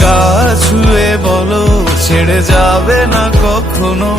গা ছুঁয়ে বলো ছেড়ে যাবে না কখনো?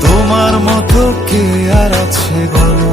তোমার মতো কে আর আছে বলো?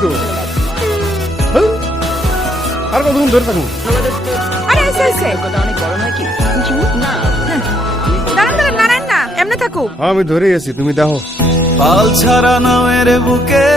তো। হ্যাঁ? আর কতক্ষণ ধরে থাকুন আরে এসে এসে দাঁড়ান দাঁড়ান নারায়ণ থাকুক। হ্যাঁ আমি ধরে আছি তুমি দেখো। পাল ছাড়া নামের বুকে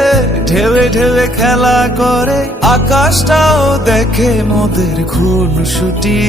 ঢেবে ঢেবে খেলা করে আকাশটাও দেখে মোদের খুন ছুটি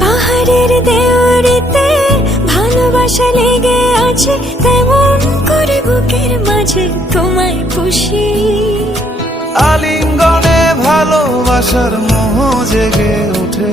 পাহাড়ের দেওয়ারিতে ভালোবাসা লেগে আছে তেমন করে বুকের মাঝে তোমায় খুশি আলিঙ্গনে ভালোবাসার মোহ জেগে ওঠে।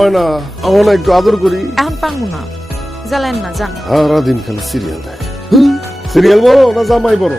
বলো সময় না আমার না একটু আদর করি। এখন পারব না জ্বালেন না যান। সারাদিন খালি সিরিয়াল সিরিয়াল বড় না জামাই বড়